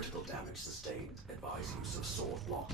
critical damage sustained. Advise use of sword block.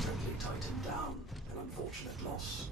Totally tightened down. An unfortunate loss.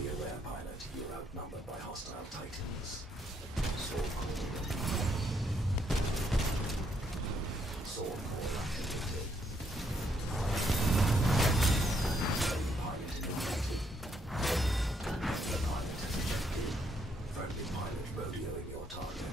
Be aware, pilot. You're outnumbered by hostile titans. Rodeo in your target.